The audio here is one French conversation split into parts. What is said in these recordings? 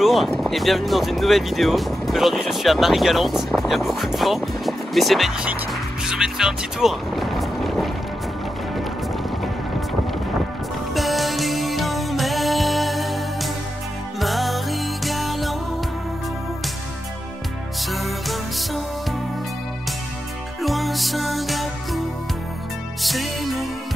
Bonjour et bienvenue dans une nouvelle vidéo. Aujourd'hui je suis à Marie-Galante, il y a beaucoup de vent, mais c'est magnifique. Je vous emmène faire un petit tour.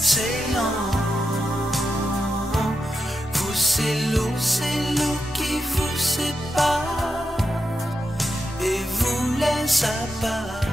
C'est lent. Vous, sépare et vous laisse à part.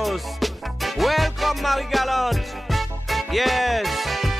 house. Welcome, Marie Galante. Yes,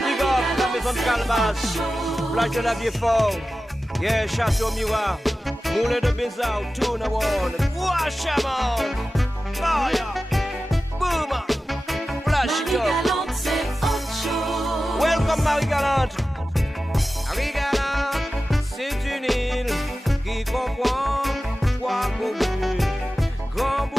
big up la maison de Calvache, plage de la vieille fort. Yes, Château Miroir, Moulin de Bézard, Tourne à Wall. Washamon, Fire, Boom, Flash Top. Welcome, Marie Galante. Marie Galante, c'est une île qui comprend.